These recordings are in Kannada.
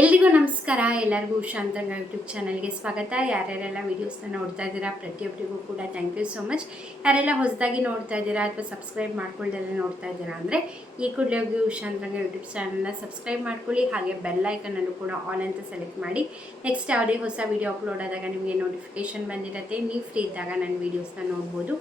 ಎಲ್ರಿಗೂ ನಮಸ್ಕಾರ. ಎಲ್ಲರಿಗೂ ಶಾಂತಂಗ ಯೂಟ್ಯೂಬ್ ಚಾನಲ್ಗೆ ಸ್ವಾಗತ. ಯಾರ್ಯಾರೆಲ್ಲ ವೀಡಿಯೋಸ್ನ ನೋಡ್ತಾ ಇದ್ದೀರಾ ಪ್ರತಿಯೊಬ್ಬರಿಗೂ ಕೂಡ ಥ್ಯಾಂಕ್ ಯು ಸೊ ಮಚ್ ಯಾರೆಲ್ಲ ಹೊಸದಾಗಿ ನೋಡ್ತಾ ಇದ್ದೀರಾ ಅಥವಾ ಸಬ್ಸ್ಕ್ರೈಬ್ ಮಾಡ್ಕೊಳ್ದೆಲ್ಲ ನೋಡ್ತಾ ಇದ್ದೀರಾ ಅಂದರೆ ಈ ಕೂಡಲೇ ಹೋಗಿ ಉಷಾಂತಂಗ ಯೂಟ್ಯೂಬ್ ಚಾನಲ್ನ ಸಬ್ಸ್ಕ್ರೈಬ್ ಮಾಡ್ಕೊಳ್ಳಿ. ಹಾಗೆ ಬೆಲ್ ಐಕನನ್ನು ಕೂಡ ಆನ್ ಅಂತ ಸೆಲೆಕ್ಟ್ ಮಾಡಿ. ನೆಕ್ಸ್ಟ್ ಯಾವುದೇ ಹೊಸ ವೀಡಿಯೋ ಅಪ್ಲೋಡ್ ಆದಾಗ ನಿಮಗೆ ನೋಟಿಫಿಕೇಶನ್ ಬಂದಿರತ್ತೆ. ನೀವು ಫ್ರೀ ಇದ್ದಾಗ ನನ್ನ ವೀಡಿಯೋಸ್ನ ನೋಡ್ಬೋದು.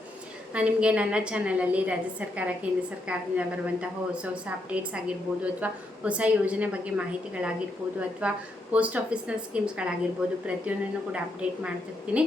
ನಿಮಗೆ ನನ್ನ ಚಾನಲಲ್ಲಿ ರಾಜ್ಯ ಸರ್ಕಾರ, ಕೇಂದ್ರ ಸರ್ಕಾರದಿಂದ ಬರುವಂತಹ ಹೊಸ ಹೊಸ ಅಪ್ಡೇಟ್ಸ್ ಆಗಿರ್ಬೋದು ಅಥವಾ ಹೊಸ ಯೋಜನೆ ಬಗ್ಗೆ ಮಾಹಿತಿಗಳಾಗಿರ್ಬೋದು ಅಥವಾ ಪೋಸ್ಟ್ ಆಫೀಸ್ನ ಸ್ಕೀಮ್ಸ್ಗಳಾಗಿರ್ಬೋದು ಪ್ರತಿಯೊಂದನ್ನು ಕೂಡ ಅಪ್ಡೇಟ್ ಮಾಡ್ತಿರ್ತೀನಿ.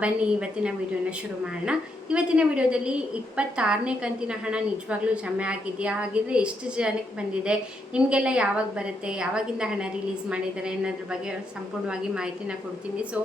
ಬನ್ನಿ, ಇವತ್ತಿನ ವಿಡಿಯೋನ ಶುರು ಮಾಡೋಣ. ಇವತ್ತಿನ ವಿಡಿಯೋದಲ್ಲಿ ಇಪ್ಪತ್ತಾರನೇ ಕಂತಿನ ಹಣ ನಿಜವಾಗ್ಲೂ ಜಮೆ ಆಗಿದೆಯಾ? ಹಾಗಿದ್ರೆ ಎಷ್ಟು ಜನಕ್ಕೆ ಬಂದಿದೆ? ನಿಮಗೆಲ್ಲ ಯಾವಾಗ ಬರುತ್ತೆ? ಯಾವಾಗಿಂದ ಹಣ ರಿಲೀಸ್ ಮಾಡಿದ್ದಾರೆ ಅನ್ನೋದ್ರ ಬಗ್ಗೆ ಸಂಪೂರ್ಣವಾಗಿ ಮಾಹಿತಿನ ಕೊಡ್ತೀನಿ. ಸೊ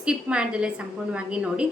ಸ್ಕಿಪ್ ಮಾಡ್ದಲೇ ಸಂಪೂರ್ಣವಾಗಿ ನೋಡಿ.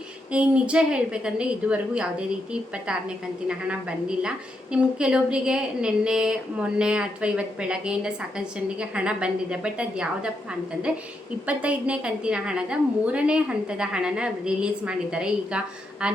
ನಿಜ ಹೇಳಬೇಕಂದ್ರೆ ಇದುವರೆಗೂ ಯಾವುದೇ ರೀತಿ ಇಪ್ಪತ್ತಾರನೇ ಕಂತಿನ ಹಣ ಬಂದಿಲ್ಲ. ನಿಮ್ಗೆ ಕೆಲವೊಬ್ಬರಿಗೆ ನಿನ್ನೆ, ಮೊನ್ನೆ ಅಥವಾ ಇವತ್ತು ಬೆಳಗ್ಗೆಯಿಂದ ಸಾಕಷ್ಟು ಜನರಿಗೆ ಹಣ ಬಂದಿದೆ. ಬಟ್ ಅದು ಯಾವುದಪ್ಪ ಅಂತಂದರೆ ಇಪ್ಪತ್ತೈದನೇ ಕಂತಿನ ಹಣದ ಮೂರನೇ ಹಂತದ ಹಣನ ರಿಲೀಸ್ ಮಾಡಿದ್ದಾರೆ. ಈಗ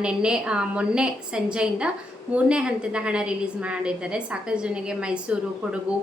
ನಿನ್ನೆ ಮೊನ್ನೆ ಸಂಜೆಯಿಂದ ಮೂರನೇ ಹಂತದ ಹಣ ರಿಲೀಸ್ ಮಾಡಿದ್ದಾರೆ. ಸಾಕಷ್ಟು ಜನರಿಗೆ ಮೈಸೂರು, ಕೊಡಗು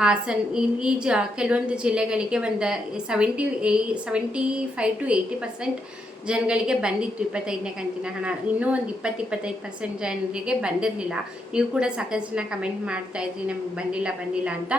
ಹಾಸನ್, ಈ ಜ, ಕೆಲವೊಂದು ಜಿಲ್ಲೆಗಳಿಗೆ ಒಂದು seventy uh seventy five to eighty percent ಜನಗಳಿಗೆ ಬಂದಿತ್ತು ಇಪ್ಪತ್ತೈದನೇ ಕಂತಿನ ಹಣ. ಇನ್ನೂ ಒಂದು ಇಪ್ಪತ್ತು ಇಪ್ಪತ್ತೈದು ಪರ್ಸೆಂಟ್ ಜನರಿಗೆ ಬಂದಿರಲಿಲ್ಲ. ನೀವು ಕೂಡ ಸಾಕಷ್ಟು ಜನ ಕಮೆಂಟ್ ಮಾಡ್ತಾ ಇದ್ರಿ, ನಮ್ಗೆ ಬಂದಿಲ್ಲ ಬಂದಿಲ್ಲ ಅಂತ.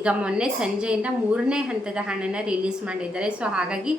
ಈಗ ಮೊನ್ನೆ ಸಂಜೆಯಿಂದ ಮೂರನೇ ಹಂತದ ಹಣನ ರಿಲೀಸ್ ಮಾಡಿದ್ದಾರೆ. ಸೊ ಹಾಗಾಗಿ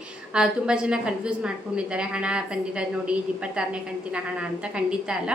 ತುಂಬ ಜನ ಕನ್ಫ್ಯೂಸ್ ಮಾಡ್ಕೊಂಡಿದ್ದಾರೆ. ಹಣ ಬಂದಿರೋದು ನೋಡಿ, ಇದು ಇಪ್ಪತ್ತಾರನೇ ಕಂತಿನ ಹಣ ಅಂತ ಖಂಡಿತ ಅಲ್ಲ.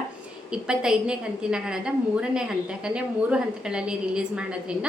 ಇಪ್ಪತ್ತೈದನೇ ಕಂತಿನ ಹಣದ ಮೂರನೇ ಹಂತ ಯಾಕಂದರೆ ಮೂರು ಹಂತಗಳಲ್ಲಿ ರಿಲೀಸ್ ಮಾಡೋದ್ರಿಂದ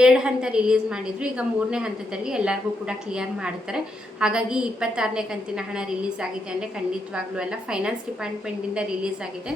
ಎರಡು ಹಂತ ರಿಲೀಸ್ ಮಾಡಿದ್ರು. ಈಗ ಮೂರನೇ ಹಂತದಲ್ಲಿ ಎಲ್ಲರಿಗೂ ಕೂಡ ಕ್ಲಿಯರ್ ಮಾಡ್ತಾರೆ. ಹಾಗಾಗಿ ಇಪ್ಪತ್ತಾರನೇ ಕಂತಿನ ಹಣ ರಿಲೀಸ್ ಆಗಿದೆ ಅಂದರೆ ಖಂಡಿತವಾಗ್ಲೂ ಅಲ್ಲ ಫೈನಾನ್ಸ್ ಡಿಪಾರ್ಟ್ಮೆಂಟಿಂದ ರಿಲೀಸ್ ಆಗಿದೆ.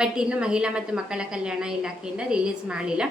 ಬಟ್ ಇನ್ನು ಮಹಿಳಾ ಮತ್ತು ಮಕ್ಕಳ ಕಲ್ಯಾಣ ಇಲಾಖೆಯಿಂದ ರಿಲೀಸ್ ಮಾಡಿಲ್ಲ.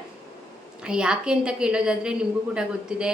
ಯಾಕೆ ಅಂತ ಕೇಳೋದಾದರೆ ನಿಮಗೂ ಕೂಡ ಗೊತ್ತಿದೆ.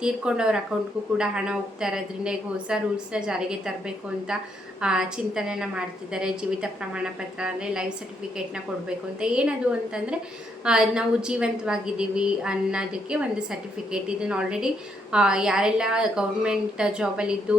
ತೀರ್ಕೊಂಡವ್ರ ಅಕೌಂಟ್ಗೂ ಕೂಡ ಹಣ ಹೋಗ್ತಾ ಇರೋದ್ರಿಂದ ಈಗ ಹೊಸ ರೂಲ್ಸ್ನ ಜಾರಿಗೆ ತರಬೇಕು ಅಂತ ಆ, ಚಿಂತನೆನ ಮಾಡ್ತಿದ್ದಾರೆ ಜೀವಿತ ಪ್ರಮಾಣ ಪತ್ರ ಅಂದರೆ ಲೈಫ್ ಸರ್ಟಿಫಿಕೇಟ್ನ ಕೊಡಬೇಕು ಅಂತ. ಏನದು ಅಂತಂದರೆ ನಾವು ಜೀವಂತವಾಗಿದ್ದೀವಿ ಅನ್ನೋದಕ್ಕೆ ಒಂದು ಸರ್ಟಿಫಿಕೇಟ್ ಇದನ್ನು ಆಲ್ರೆಡಿ ಯಾರೆಲ್ಲ ಗೌರ್ಮೆಂಟ್ ಜಾಬಲ್ಲಿದ್ದು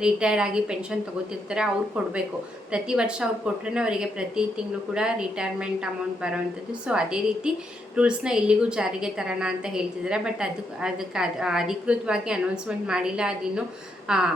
ರಿಟೈರ್ಡ್ ಆಗಿ ಪೆನ್ಷನ್ ತೊಗೋತಿರ್ತಾರೆ ಅವ್ರು ಕೊಡಬೇಕು. ಪ್ರತಿ ವರ್ಷ ಅವ್ರು ಕೊಟ್ರೆ ಅವರಿಗೆ ಪ್ರತಿ ತಿಂಗಳು ಕೂಡ ರಿಟೈರ್ಮೆಂಟ್ ಅಮೌಂಟ್ ಬರೋವಂಥದ್ದು. ಸೊ ಅದೇ ರೀತಿ ರೂಲ್ಸ್ನ ಇಲ್ಲಿಗೂ ಜಾರಿಗೆ ತರೋಣ ಅಂತ ಹೇಳ್ತಿದ್ದಾರೆ. ಬಟ್ ಅದಕ್ಕೆ ಅದಕ್ಕೆ ಅದ್- ಅಧಿಕೃತವಾಗಿ ಅನೌನ್ಸ್ಮೆಂಟ್ ಮಾಡಿಲ್ಲ ಅದಿನ್ನು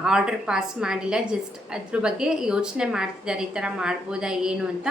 ಆರ್ಡರ್ ಪಾಸ್ ಮಾಡಿಲ್ಲ. ಜಸ್ಟ್ ಅದ್ರ ಬಗ್ಗೆ ಯೋಚನೆ ಮಾಡ್ತಿದ್ದಾರೆ, ಈ ಥರ ಮಾಡ್ಬೋದಾ, ಏನು ಅಂತ.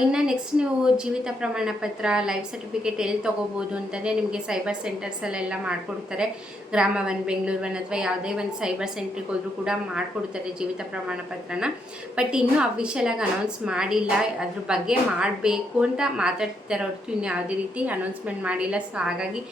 ಇನ್ನು ನೆಕ್ಸ್ಟ್ ನೀವು ಜೀವಿತ ಪ್ರಮಾಣ ಪತ್ರ ಲೈಫ್ ಸರ್ಟಿಫಿಕೇಟ್ ಎಲ್ಲಿ ತೊಗೋಬೋದು ಅಂತಲೇ ನಿಮಗೆ ಸೈಬರ್ ಸೆಂಟರ್ಸಲ್ಲೆಲ್ಲ ಮಾಡಿಕೊಡ್ತಾರೆ. ಗ್ರಾಮ ಒನ್ ಬೆಂಗಳೂರು ಒನ್ ಅಥವಾ ಯಾವುದೇ ಒಂದು ಸೈಬರ್ ಸೆಂಟ್ರಿಗೆ ಹೋದರೂ ಕೂಡ ಮಾಡಿಕೊಡ್ತಾರೆ ಜೀವಿತ ಪ್ರಮಾಣ ಪತ್ರನ. ಬಟ್ ಇನ್ನೂ ಅಫಿಷಿಯಲಾಗಿ ಅನೌನ್ಸ್ ಮಾಡಿಲ್ಲ, ಅದ್ರ ಬಗ್ಗೆ ಮಾಡಬೇಕು ಅಂತ ಮಾತಾಡ್ತಿದ್ದಾರೆ ಹೊರತು ಇನ್ನು ಯಾವುದೇ ರೀತಿ ಅನೌನ್ಸ್ಮೆಂಟ್ ಮಾಡಿಲ್ಲ. ಸೊ ಹಾಗಾಗಿ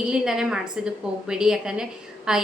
ಈಗಲಿಂದಲೇ ಮಾಡಿಸೋದಕ್ಕೆ ಹೋಗಬೇಡಿ. ಯಾಕಂದರೆ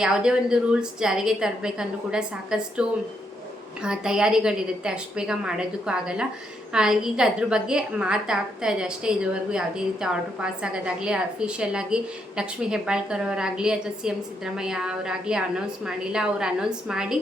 ಯಾವುದೇ ಒಂದು ರೂಲ್ಸ್ ಜಾರಿಗೆ ತರಬೇಕಂದ್ರೂ ಕೂಡ ಸಾಕಷ್ಟು ತಯಾರಿಗಳಿರುತ್ತೆ, ಅಷ್ಟು ಬೇಗ ಮಾಡೋದಕ್ಕೂ ಆಗಲ್ಲ. ಈಗ ಅದ್ರ ಬಗ್ಗೆ ಮಾತಾಗ್ತಾ ಇದೆ ಅಷ್ಟೇ, ಇದುವರೆಗೂ ಯಾವುದೇ ರೀತಿ ಆರ್ಡ್ರ್ ಪಾಸ್ ಆಗೋದಾಗಲಿ ಅಫಿಷಿಯಲ್ ಆಗಿ ಲಕ್ಷ್ಮೀ ಹೆಬ್ಬಾಳ್ಕರ್ ಅವರಾಗಲಿ ಅಥವಾ ಸಿ ಎಂ ಸಿದ್ದರಾಮಯ್ಯ ಅವರಾಗಲಿ ಅನೌನ್ಸ್ ಮಾಡಿಲ್ಲ, ಅವ್ರು ಅನೌನ್ಸ್ ಮಾಡಿ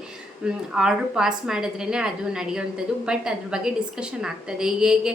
ಆರ್ಡ್ರ್ ಪಾಸ್ ಮಾಡಿದ್ರೇ ಅದು ನಡೆಯುವಂಥದ್ದು. ಬಟ್ ಅದ್ರ ಬಗ್ಗೆ ಡಿಸ್ಕಷನ್ ಆಗ್ತದೆ. ಈಗ ಹೇಗೆ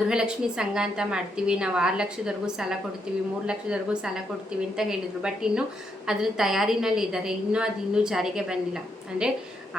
ಗೃಹಲಕ್ಷ್ಮಿ ಸಂಘ ಅಂತ ಮಾಡ್ತೀವಿ, ನಾವು ಆರು ಲಕ್ಷದವರೆಗೂ ಸಾಲ ಕೊಡ್ತೀವಿ, ಮೂರು ಲಕ್ಷದವರೆಗೂ ಸಾಲ ಕೊಡ್ತೀವಿ ಅಂತ ಹೇಳಿದರು. ಬಟ್ ಇನ್ನು ಅದ್ರ ತಯಾರಿನಲ್ಲಿ ಇದ್ದಾರೆ ಇನ್ನೂ ಅದು ಇನ್ನೂ ಜಾರಿಗೆ ಬಂದಿಲ್ಲ. ಅಂದರೆ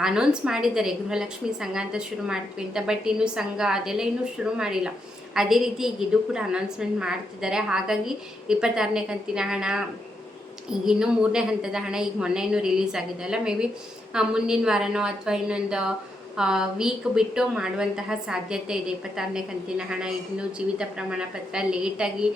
ಅನೌನ್ಸ್ ಮಾಡಿದ್ದಾರೆ, ಗೃಹಲಕ್ಷ್ಮಿ ಸಂಘ ಅಂತ ಶುರು ಮಾಡ್ತೀವಿ ಅಂತ. ಬಟ್ ಇನ್ನು ಸಂಘ ಅದೆಲ್ಲ ಇನ್ನೂ ಶುರು ಮಾಡಿಲ್ಲ. ಅದೇ ರೀತಿ ಇದು ಕೂಡ ಅನೌನ್ಸ್ಮೆಂಟ್ ಮಾಡ್ತಿದ್ದಾರೆ. ಹಾಗಾಗಿ ಇಪ್ಪತ್ತಾರನೇ ಕಂತಿನ ಹಣ, ಈಗ ಇನ್ನೂ ಮೂರನೇ ಹಂತದ ಹಣ ಈಗ ಮೊನ್ನೆ ಇನ್ನೂ ರಿಲೀಸ್ ಆಗಿದೆ ಅಲ್ಲ. ಮೇ ಬಿ ಮುಂದಿನ ವಾರನೋ ಅಥವಾ ಇನ್ನೊಂದು ವೀಕ್ ಬಿಟ್ಟು ಮಾಡುವಂತಹ ಸಾಧ್ಯತೆ ಇದೆ. ಇಪ್ಪತ್ತಾರನೇ ಕಂತಿನ ಹಣ ಇನ್ನೂ ಜೀವಿತ ಪ್ರಮಾಣ ಪತ್ರ ಲೇಟಾಗಿ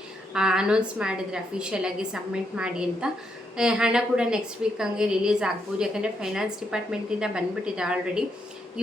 ಅನೌನ್ಸ್ ಮಾಡಿದ್ರೆ ಅಫಿಷಿಯಲ್ ಆಗಿ ಸಬ್ಮಿಟ್ ಮಾಡಿ ಅಂತ ಹಣ ಕೂಡ ನೆಕ್ಸ್ಟ್ ವೀಕ್ ಹಂಗೆ ರಿಲೀಸ್ ಆಗ್ಬೋದು. ಯಾಕಂದರೆ ಫೈನಾನ್ಸ್ ಡಿಪಾರ್ಟ್ಮೆಂಟಿಂದ ಬಂದ್ಬಿಟ್ಟಿದೆ ಆಲ್ರೆಡಿ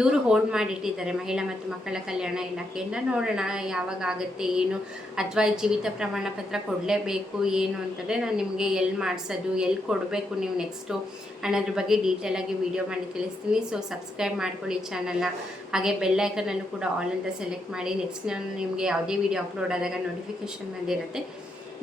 ಇವರು ಹೋಲ್ಡ್ ಮಾಡಿಟ್ಟಿದ್ದಾರೆ, ಮಹಿಳಾ ಮತ್ತು ಮಕ್ಕಳ ಕಲ್ಯಾಣ ಇಲಾಖೆಯಿಂದ. ನೋಡೋಣ ಯಾವಾಗ ಆಗುತ್ತೆ, ಏನು, ಅಥವಾ ಜೀವಿತ ಪ್ರಮಾಣ ಪತ್ರ ಕೊಡಲೇಬೇಕು, ಏನು ಅಂತಂದರೆ ನಾನು ನಿಮಗೆ ಎಲ್ಲಿ ಮಾಡಿಸೋದು ಎಲ್ಲಿ ಕೊಡಬೇಕು ನೀವು ನೆಕ್ಸ್ಟು ಅನ್ನೋದ್ರ ಬಗ್ಗೆ ಡೀಟೇಲಾಗಿ ವಿಡಿಯೋ ಮಾಡಿ ತಿಳಿಸ್ತೀನಿ. ಸೊ ಸಬ್ಸ್ಕ್ರೈಬ್ ಮಾಡ್ಕೊಳ್ಳಿ ಚಾನಲ್ನ ಹಾಗೆ ಬೆಲ್ ಐಕನಲ್ಲೂ ಕೂಡ ಆಲ್ ಅಂತ ಸೆಲೆಕ್ಟ್ ಮಾಡಿ ನೆಕ್ಸ್ಟ್ ನಾನು ನಿಮಗೆ ಯಾವುದೇ ವಿಡಿಯೋ ಅಪ್ಲೋಡ್ ಆದಾಗ ನೋಟಿಫಿಕೇಷನ್ ಬಂದಿರುತ್ತೆ.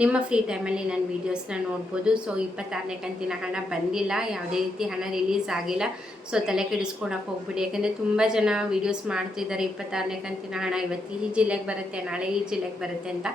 ನಿಮ್ಮ ಫ್ರೀ ಟೈಮಲ್ಲಿ ನಾನು ವೀಡಿಯೋಸ್ನ ನೋಡ್ಬೋದು. ಸೊ ಇಪ್ಪತ್ತಾರನೇ ಕಂತಿನ ಹಣ ಬಂದಿಲ್ಲ. ಯಾವುದೇ ರೀತಿ ಹಣ ರಿಲೀಸ್ ಆಗಿಲ್ಲ. ಸೊ ತಲೆ ಕೆಡಿಸ್ಕೊಳಕ್ಕೆ ಹೋಗ್ಬಿಡಿ. ಯಾಕಂದರೆ ತುಂಬ ಜನ ವೀಡಿಯೋಸ್ ಮಾಡ್ತಿದ್ದಾರೆ. ಇಪ್ಪತ್ತಾರನೇ ಕಂತಿನ ಹಣ ಇವತ್ತು ಈ ಜಿಲ್ಲೆಗೆ ಬರುತ್ತೆ, ನಾಳೆ ಈ ಜಿಲ್ಲೆಗೆ ಬರುತ್ತೆ ಅಂತ.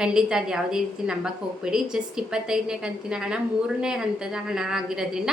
ಖಂಡಿತ ಅದು ಯಾವುದೇ ರೀತಿ ನಂಬಕ್ಕೆ ಹೋಗ್ಬೇಡಿ. ಜಸ್ಟ್ ಇಪ್ಪತ್ತೈದನೇ ಕಂತಿನ ಹಣ ಮೂರನೇ ಹಂತದ ಹಣ ಆಗಿರೋದ್ರಿಂದ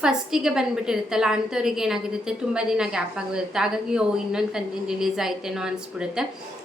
ಫಸ್ಟಿಗೆ ಬಂದುಬಿಟ್ಟಿರುತ್ತಲ್ಲ, ಅಂಥವ್ರಿಗೆ ಏನಾಗಿರುತ್ತೆ? ತುಂಬ ದಿನ ಗ್ಯಾಪ್ ಆಗಿರುತ್ತೆ ಹಾಗಾಗಿ, ಓ, ಇನ್ನೊಂದು ಕಂತಿನ ರಿಲೀಸ್ ಆಯ್ತೇನೋ ಅನಿಸ್ಬಿಡುತ್ತೆ.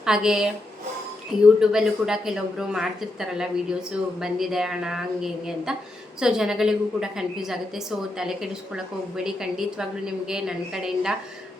ಹಾಗೆ ಯೂಟ್ಯೂಬಲ್ಲೂ ಕೂಡ ಕೆಲವೊಬ್ಬರು ಮಾಡ್ತಿರ್ತಾರಲ್ಲ ವೀಡಿಯೋಸು ಬಂದಿದೆ ಹಣ ಹಂಗೆ ಹಿಂಗೆ ಅಂತ. ಸೊ ಜನಗಳಿಗೂ ಕೂಡ ಕನ್ಫ್ಯೂಸ್ ಆಗುತ್ತೆ. ಸೊ ತಲೆ ಕೆಡಿಸ್ಕೊಳ್ಳೋಕೆ ಹೋಗಬೇಡಿ. ಖಂಡಿತವಾಗ್ಲೂ ನಿಮಗೆ ನನ್ನ ಕಡೆಯಿಂದ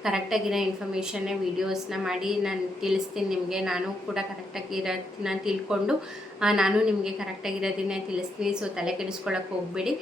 ಕರೆಕ್ಟಾಗಿರೋ ಇನ್ಫಾರ್ಮೇಷನ್ನೇ ವೀಡಿಯೋಸ್ನ ಮಾಡಿ ನಾನು ತಿಳಿಸ್ತೀನಿ ನಿಮಗೆ. ನಾನು ಕೂಡ ಕರೆಕ್ಟಾಗಿರೋದನ್ನ ತಿಳ್ಕೊಂಡು ಆ, ನಾನು ನಿಮಗೆ ಕರೆಕ್ಟಾಗಿರೋದನ್ನೇ ತಿಳಿಸ್ತೀನಿ ಸೊ ತಲೆ ಕೆಡಿಸ್ಕೊಳಕ್ಕೆ ಹೋಗಬೇಡಿ.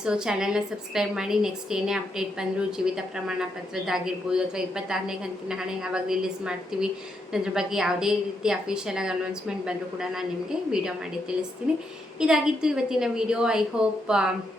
ಸೊ ಚಾನಲ್ನ ಸಬ್ಸ್ಕ್ರೈಬ್ ಮಾಡಿ ನೆಕ್ಸ್ಟ್ ಏನೇ ಅಪ್ಡೇಟ್ ಬಂದರೂ ಜೀವಿತ ಪ್ರಮಾಣ ಪತ್ರದ್ದಾಗಿರ್ಬೋದು, ಅಥವಾ ಇಪ್ಪತ್ತಾರನೇ ಗಂಟಿನ ಹಣ ಯಾವಾಗ ರಿಲೀಸ್ ಮಾಡ್ತೀವಿ ಅದ್ರ ಬಗ್ಗೆ ಯಾವುದೇ ರೀತಿ ಅಫಿಷಿಯಲಾಗಿ ಅನೌನ್ಸ್ಮೆಂಟ್ ಬಂದರೂ ಕೂಡ ನಾನು ನಿಮಗೆ ವಿಡಿಯೋ ಮಾಡಿ ತಿಳಿಸ್ತೀನಿ. ಇದಾಗಿತ್ತು ಇವತ್ತಿನ ವಿಡಿಯೋ ಐ ಹೋಪ್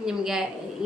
ನಿಮಗೆ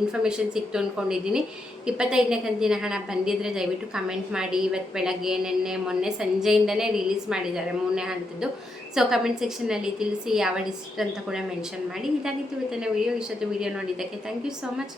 ಇನ್ಫಾರ್ಮೇಷನ್ ಸಿಕ್ತು ಅಂದ್ಕೊಂಡಿದ್ದೀನಿ ಇಪ್ಪತ್ತೈದನೇ ಕಂತಿನ ಹಣ ಬಂದಿದ್ದರೆ ದಯವಿಟ್ಟು ಕಮೆಂಟ್ ಮಾಡಿ. ಇವತ್ತು ಬೆಳಗ್ಗೆ, ನಿನ್ನೆ, ಮೊನ್ನೆ, ಸಂಜೆಯಿಂದನೇ ರಿಲೀಸ್ ಮಾಡಿದ್ದಾರೆ ಮೂರನೇ ಹಂತದ್ದು. ಸೊ ಕಮೆಂಟ್ ಸೆಕ್ಷನಲ್ಲಿ ತಿಳಿಸಿ ಯಾವ ಡಿಸ್ಟ್ ಅಂತ ಕೂಡ ಮೆನ್ಷನ್ ಮಾಡಿ. ಇದಾಗಿತ್ತು ಇವತ್ತಿನ ವಿಡಿಯೋ ಇಷ್ಟೊತ್ತು ವಿಡಿಯೋ ನೋಡಿದ್ದಕ್ಕೆ ಥ್ಯಾಂಕ್ ಯು ಸೊ ಮಚ್